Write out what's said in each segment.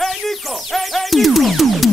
so much love. Oh, oh.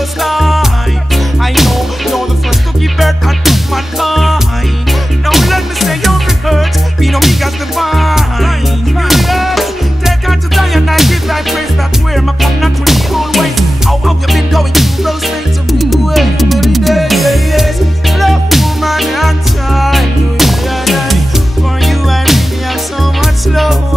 Your love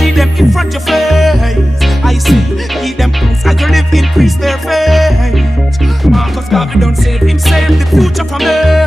see them in front of your face. I see, give them proofs as your live increase their faith. Marcus Garvey don't save himself, the future for me.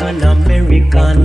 African American.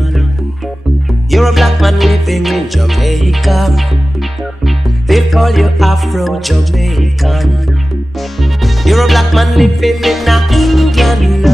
You're a black man living in Jamaica. They'll call you Afro Jamaican. You're a black man living in England.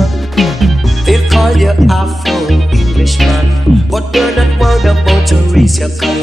They'll call you Afro Englishman. But you're not worried about your race, your color,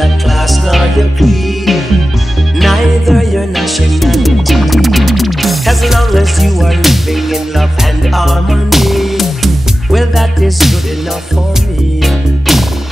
is good enough for me.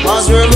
Cause we're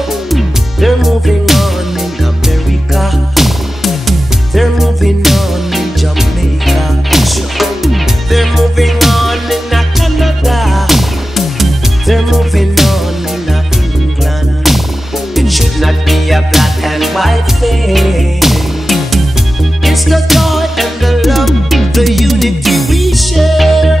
It's the joy and the love, the unity we share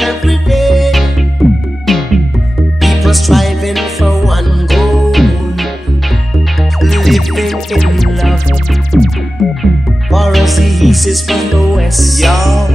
every day. People striving for one goal, living in love. For us, the from the west, y'all.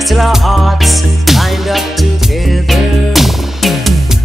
Still our hearts bind up together.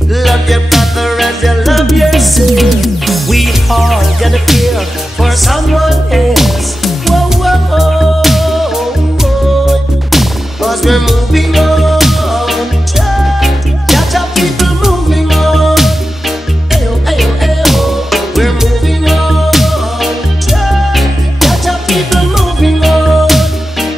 Love your brother as you love yourself.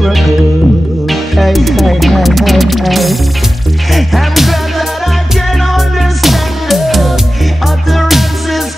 Miracle. Hey, hey, hey, hey, hey. I'm glad that I can understand utterances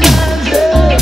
magic.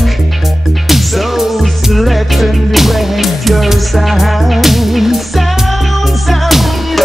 So select and direct your sound, sound, sound.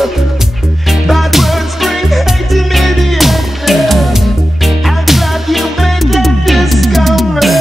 Bad words bring hate immediately. I'm glad you made that discovery.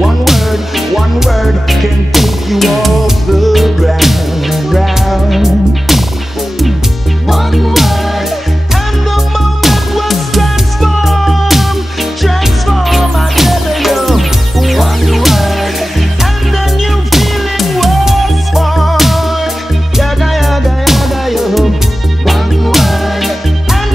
One word, one word can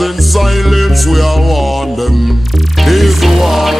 in silence, we are warned them. Here's a war,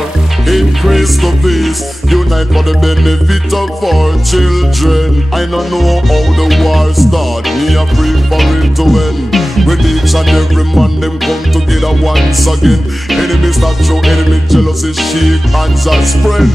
increase the peace. Unite for the benefit of our children. I don't know how the war start, me a pray for it to end. When each and every man them come together once again. Enemies that show enemy jealousy, shake hands and spread.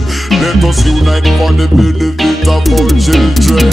Let us unite for the benefit of our children.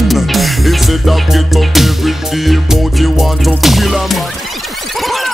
Instead of get up every day, but you want to kill a man.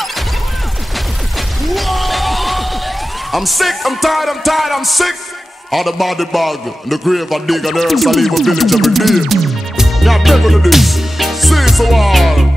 I'm sick, I'm tired, I'm tired, I'm sick. All the body bag, in the grave I dig and earth, I leave a village every day. Yeah, beg on this. The war.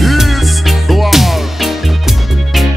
Ease the war.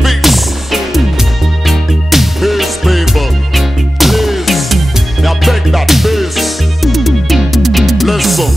Peace. Peace, people. Please. Yeah, beg that peace. Listen.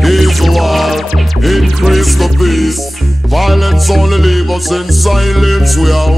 Here's the war. increase the peace. Violence only leave us in silence, we are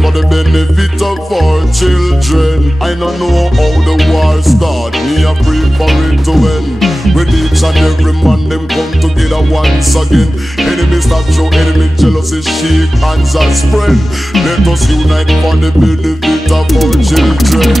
for the benefit of our children. I don't know how the war start, me a pray for it to end. With and every man, them come together once again. Enemies start show enemy jealousy, shake hands as friend. Let us unite for the benefit of our children.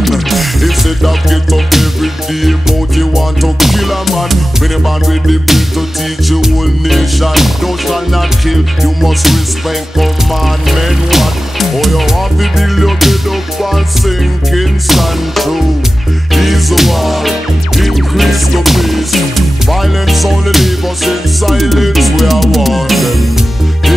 Instead of get up every day, but you want to kill a man. A man with the bill to teach you whole nation, don't shall not kill. You must respect commandment. What? Oh, you have to build your bed up and sinking sand true.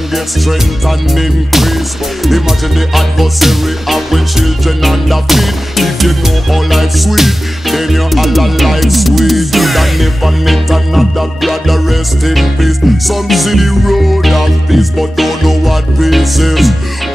The get strength and increase. Imagine the adversary of with children under feet. If you know how life sweet, then you're all alive sweet. You can never meet another brother rest in peace. Some see the road of peace, but don't know what peace is.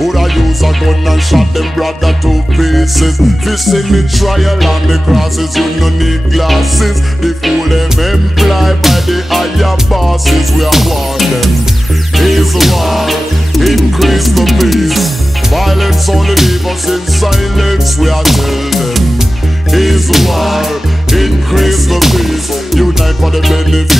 Would I use a gun and shot them brother to pieces? Fishing me trial and the crosses, you no need glasses. The fool them employ by the